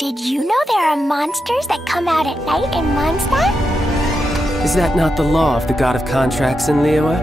Did you know there are monsters that come out at night in Mondstadt? Is that not the law of the god of contracts in Liyue?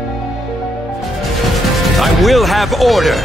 I will have order!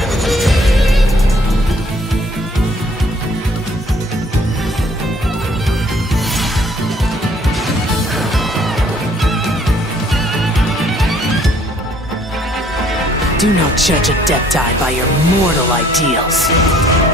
Do not judge a Adepti by your mortal ideals.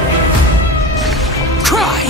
Cry!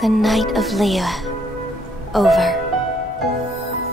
The night of Liyue. Over.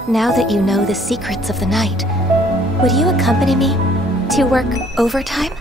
Now that you know the secrets of the night, would you accompany me to work overtime?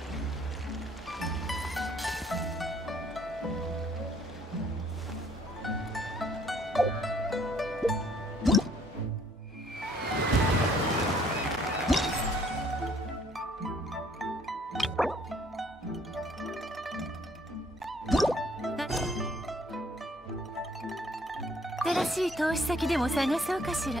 しい投資先でも探そうかしら。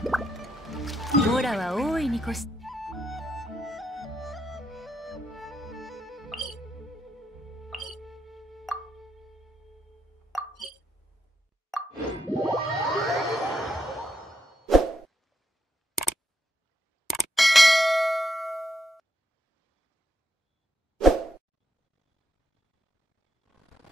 モラは大いに越し「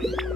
you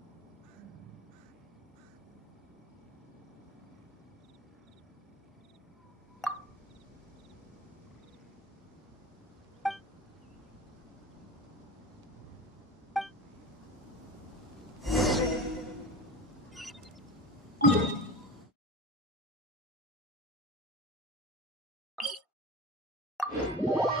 you